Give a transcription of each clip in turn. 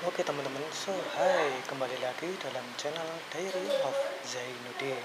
Oke teman-teman, so hai kembali lagi dalam channel Diary of Zainuddin.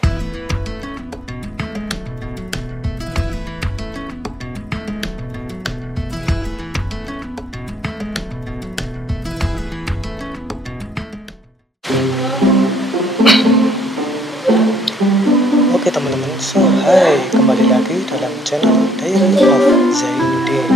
Oke teman-teman, so hai kembali lagi dalam channel Diary of Zainuddin.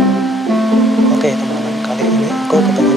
Oke teman-teman, kali ini aku kepengen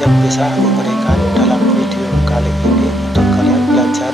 yang bisa aku berikan dalam video kali ini untuk kalian belajar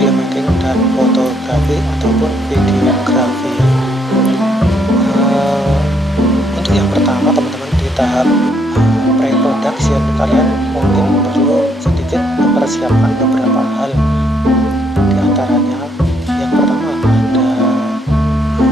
filmmaking dan fotografi ataupun videografi. Eh, untuk yang pertama teman-teman di tahap eh, pre-production kalian mungkin perlu sedikit mempersiapkan beberapa hal. Di antaranya yang pertama ada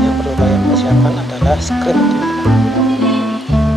yang perlu kalian persiapkan adalah script.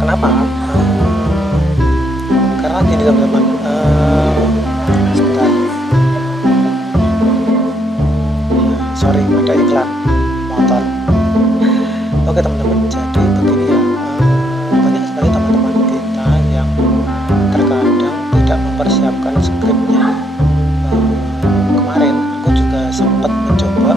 Kenapa karena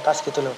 spontanitas gitu loh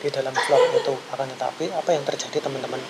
di dalam vlog itu. Akan tetapi apa yang terjadi teman-teman?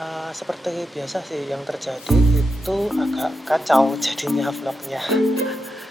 Eh, seperti biasa sih yang terjadi itu agak kacau jadinya vlognya.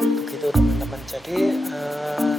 Begitu teman-teman. Jadi eh,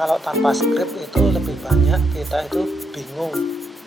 kalau tanpa skrip itu lebih banyak kita itu bingung.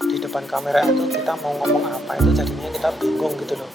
Di depan kamera itu kita mau ngomong apa itu jadinya kita bingung gitu loh.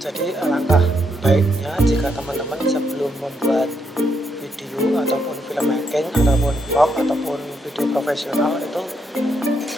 Jadi alangkah baiknya jika teman-teman sebelum membuat video ataupun filmmaking ataupun vlog ataupun video profesional itu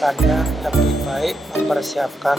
kalian lebih baik mempersiapkan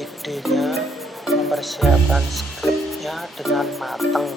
idenya mempersiapkan skripnya dengan matang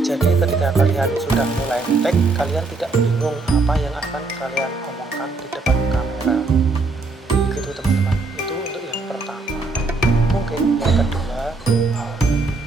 jadi ketika kalian sudah mulai tag kalian tidak bingung apa yang akan kalian omongkan di depan kamera. Gitu teman-teman. Itu untuk yang pertama. Mungkin yang kedua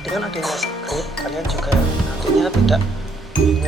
dengan adanya skrip kalian juga nantinya tidak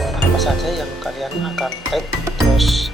apa saja yang kalian akan tag? Terus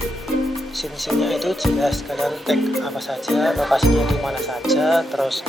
scene-scene-nya itu jelas kalian tag apa saja lokasinya di mana saja terus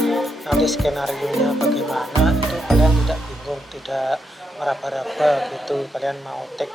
nanti skenario nya bagaimana itu kalian tidak bingung tidak meraba-raba gitu. Kalian mau tag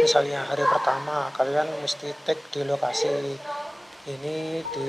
misalnya hari pertama kalian mesti tag di lokasi ini di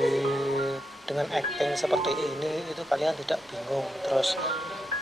dengan acting seperti ini itu kalian tidak bingung. Terus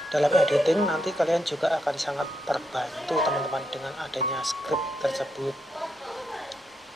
dalam editing nanti kalian juga akan sangat terbantu teman-teman dengan adanya skrip tersebut.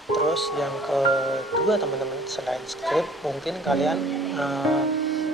Terus yang kedua teman-teman selain skrip mungkin kalian uh,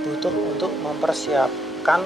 butuh untuk mempersiapkan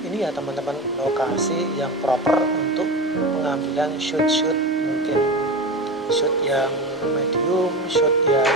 ini ya teman-teman lokasi yang proper untuk pengambilan shoot-shoot. Mungkin shoot yang medium shoot yang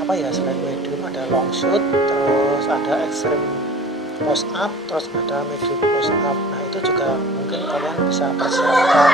apa ya selain medium ada long shoot terus ada extreme close up terus ada medium close up nah itu juga mungkin kalian bisa persiapkan.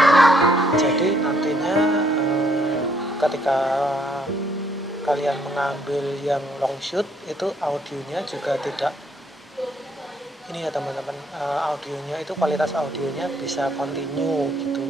Jadi nantinya eh, ketika kalian mengambil yang long shoot itu audionya juga tidak ini ya teman-teman eh, audionya itu kualitas audionya bisa continue gitu.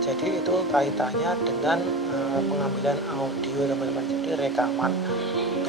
Jadi itu kaitannya dengan eh, pengambilan audio teman-teman. Jadi rekaman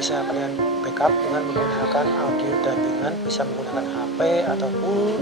bisa kalian backup dengan menggunakan audio dubbingan bisa menggunakan HP ataupun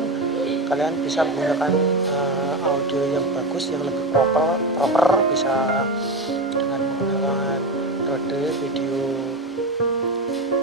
kalian bisa menggunakan uh, audio yang bagus yang lebih proper proper bisa dengan menggunakan Rode video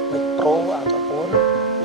mic pro ataupun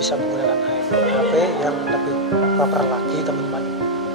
bisa menggunakan HP yang lebih proper lagi teman-teman.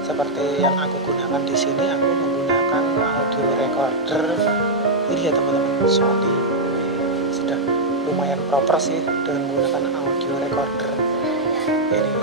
Seperti yang aku gunakan di sini aku menggunakan audio recorder. Ini ya teman-teman Sony lumayan proper sih dengan menggunakan audio recorder. Ini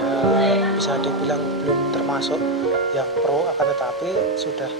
ya bisa dibilang belum termasuk yang pro akan tetapi sudah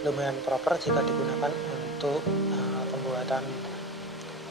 lumayan proper jika digunakan untuk uh, pembuatan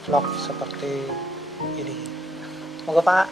vlog seperti ini. Monggo pak.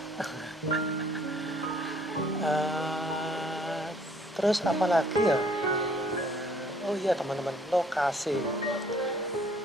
Uh, terus apalagi ya? Oh iya teman-teman lokasi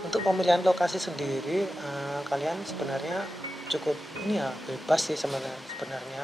untuk pemilihan lokasi sendiri uh, kalian sebenarnya cukup ini ya bebas sih sebenarnya sebenarnya.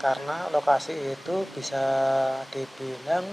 Karena lokasi itu bisa dibilang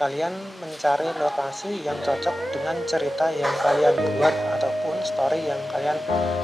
kalian mencari lokasi yang cocok dengan cerita yang kalian buat ataupun story yang kalian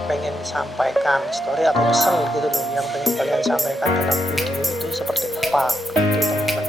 pengen sampaikan. Story atau pesan gitu loh yang pengen kalian sampaikan dalam video itu seperti apa gitu teman-teman.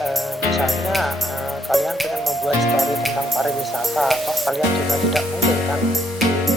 E, misalnya e, kalian pengen membuat story tentang pariwisata atau kalian juga tidak mungkin kan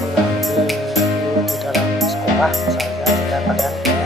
mengambil di dalam sekolah misalnya jika kalian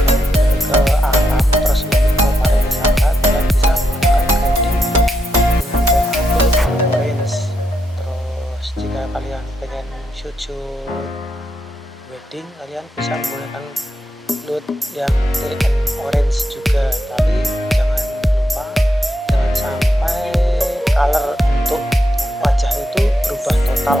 total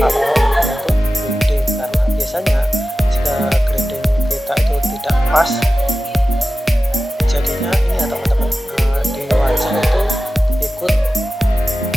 kalau untuk wedding karena biasanya jika grading kita itu tidak pas jadinya ini ya teman-teman uh, di wajah itu ikut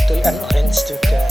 terik orange juga.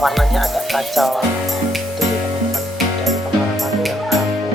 Warnanya agak kacau. Itu ya teman-teman dari pengalaman yang aku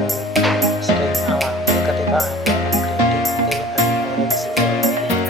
sering alami ketika aku mengkritik orange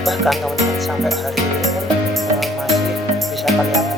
bahkan teman-teman sampai hari ini pun uh, masih bisa kalian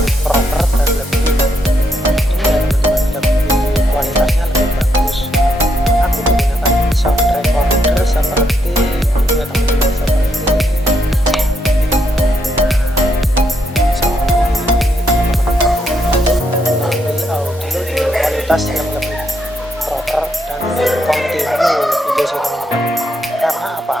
karena apa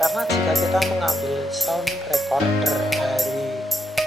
karena jika kita mengambil sound recorder dari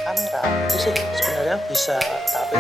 kamera itu sih sebenarnya bisa. Tapi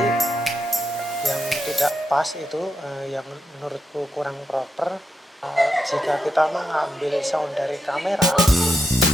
yang tidak pas itu uh, yang menurutku kurang proper uh, jika kita mengambil sound dari kamera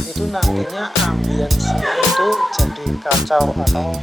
itu nantinya ambience itu jadi kacau atau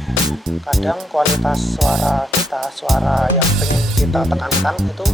kadang kualitas suara kita suara yang pengen kita tekankan itu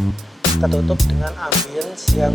ketutup dengan ambience yang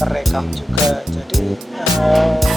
terekam juga. Jadi uh,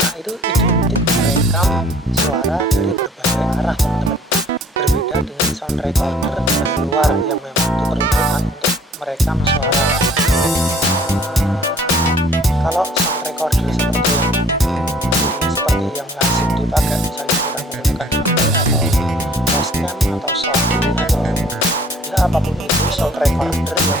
apa pun itu sound recorder yang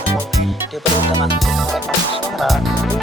diperuntukkan untuk merekam suara. Itu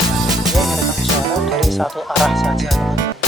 dia merekam suara dari satu arah saja.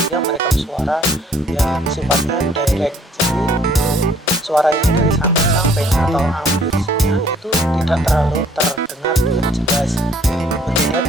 Dia merekam suara yang sifatnya direct. Jadi suara yang dari samping-samping atau ambience itu tidak terlalu terdengar dengan jelas. Berbeda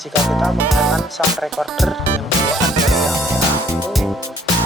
jika kita menggunakan sound recorder yang bawaan dari kamera itu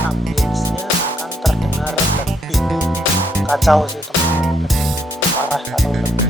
ambience-nya akan terdengar lebih kacau sih teman-teman atau lebih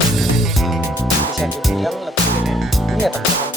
bisa dibilang lebih ini ya teman-teman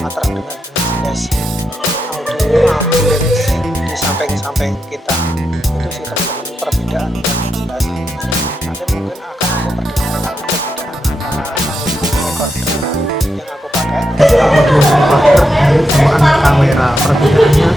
sangat terdengar jelas audio di samping-samping kita. Itu sih teman-teman perbedaan yang jelas. Nanti mungkin akan aku perdengarkan perbedaan antara recorder yang aku pakai. Audio recorder kamera perbedaannya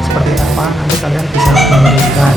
seperti apa? Nanti kalian bisa membandingkan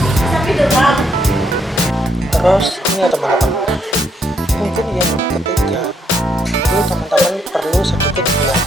terus ini ya teman-teman. Mungkin yang ketiga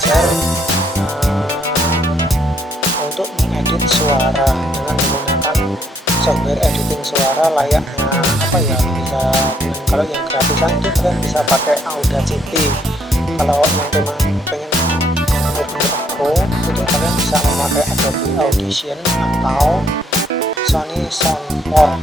belajar untuk mengedit suara dengan menggunakan software editing suara layaknya apa ya bisa kalau yang gratisan itu kalian bisa pakai Audacity. Kalau yang memang pengen benar pro itu kalian bisa memakai Adobe Audition atau Sony Soundboard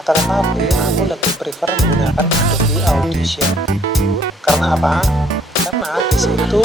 akan tetapi aku lebih prefer menggunakan Adobe Audition. Karena apa? Karena di situ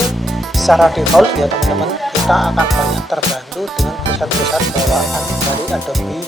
secara default ya teman-teman kita akan banyak terbantu dengan preset-preset bawaan dari Adobe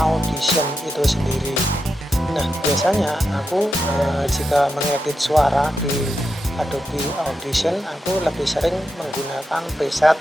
Audition itu sendiri nah biasanya aku eh, jika mengedit suara di Adobe Audition aku lebih sering menggunakan preset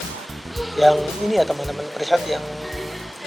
yang ini ya teman-teman preset yang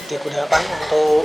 digunakan untuk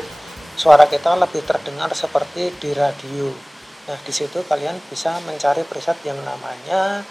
suara kita lebih terdengar seperti di radio. Nah, di situ kalian bisa mencari preset yang namanya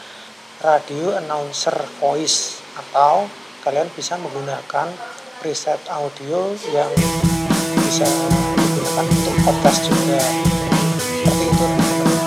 radio announcer voice atau kalian bisa menggunakan preset audio yang bisa digunakan untuk podcast juga. Seperti itu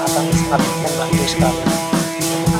akan sangat membantu sekali.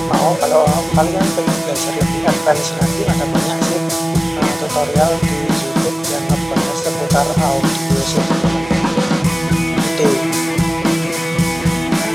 Mau kalau kalian ingin belajar lebih advance lagi ada banyak sih uh, tutorial di YouTube yang membahas seputar audio sih itu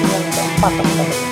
yang keempat teman-teman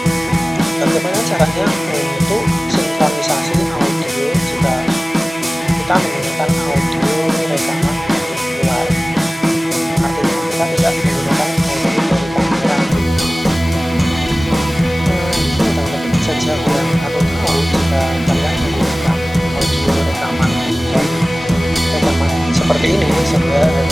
bagaimana caranya untuk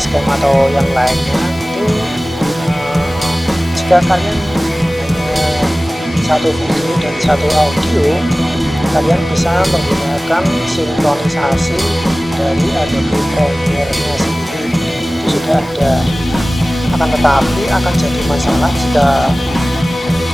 Basecamp atau yang lainnya itu uh, jika kalian hanya satu video dan satu audio kalian bisa menggunakan sinkronisasi dari Adobe Premiere-nya sendiri. Itu sudah ada. Akan tetapi akan jadi masalah jika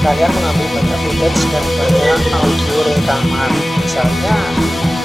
kalian mengambil banyak footage dan banyak audio rekaman. Misalnya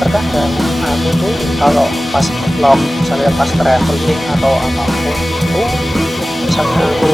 terkadang aku tuh kalau pas vlog misalnya pas traveling atau apa pun itu misalnya aku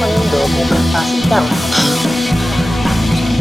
mendokumentasikan.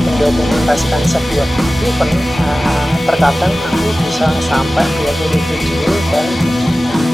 Mendokumentasikan sebuah event uh, terkadang aku bisa sampai 20 video dan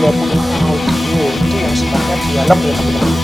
20 audio. Itu yang sifatnya dialog ya teman-teman.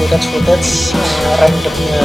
Footage-footage uh, randomnya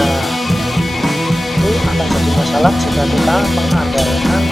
itu akan jadi masalah jika kita mengandalkan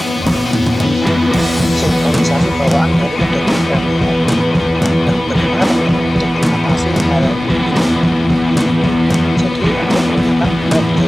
sinkronisasi bawaan dari Adobe Premiere. Nah, bagaimana untuk mengatasi hal ini? Jadi, aku menggunakan metode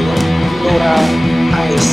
Plural Eyes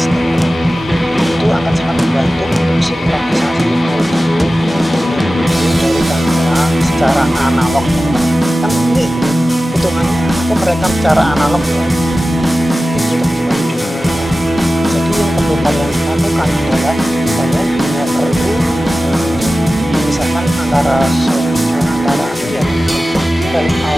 itu akan sangat membantu untuk sinkronisasi audio dari kamera secara analog. Kan ini hitungannya aku merekam secara analog ya.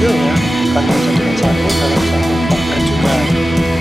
Videonya kalian jadikan satu dalam satu. Folder juga.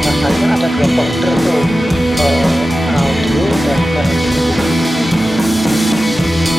Nah ada dua folder tuh. Audio dan video.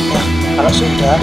Nah kalau sudah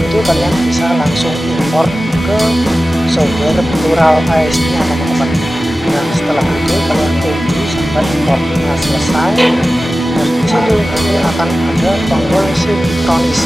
itu kalian bisa langsung import ke software plural AS nya teman-teman nah setelah itu kalian tunggu sampai importnya selesai. Dan di situ nanti akan ada tombol sinkronis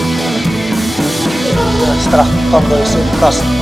nah, setelah tombol sinkronis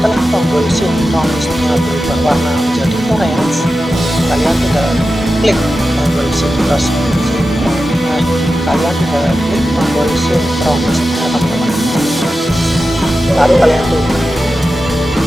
setelah tombol sinkronisnya berubah warna menjadi orange kalian tinggal klik tombol sinkronis nah, kalian tinggal klik tombol sinkronis teman-teman lalu kalian tunggu.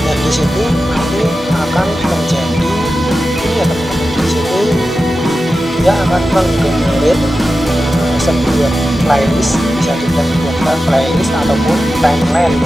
Dan di situ nanti akan menjadi ini ya teman-teman di situ dia akan menggenerate uh, sebuah playlist bisa dibuat playlist ataupun timeline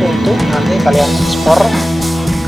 untuk nanti kalian ekspor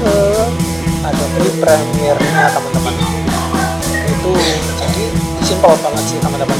ke Adobe Premiere nya teman-teman. Itu jadi simpel banget sih teman-teman.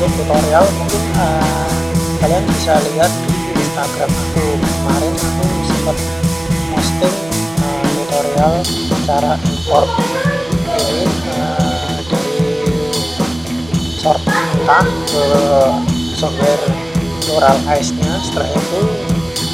Untuk tutorial mungkin uh, kalian bisa lihat di Instagram aku. Kemarin aku sempat posting uh, tutorial cara import ini uh, dari short entah ke software Neural Eyes nya setelah itu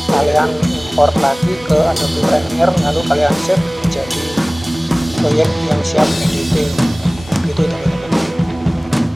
kalian import lagi ke Adobe Premiere lalu kalian save menjadi proyek yang siap editing. Gitu teman-teman.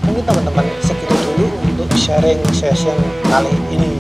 Mungkin teman-teman segitu dulu untuk sharing session kali ini.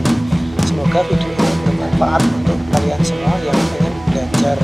Semoga video ini bermanfaat untuk kalian semua yang ingin belajar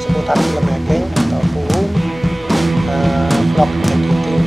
seputar filmmaking ataupun uh, vlog editing.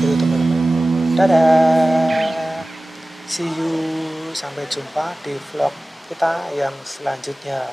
Gitu teman-teman. Dadah! See you. Sampai jumpa di vlog kita yang selanjutnya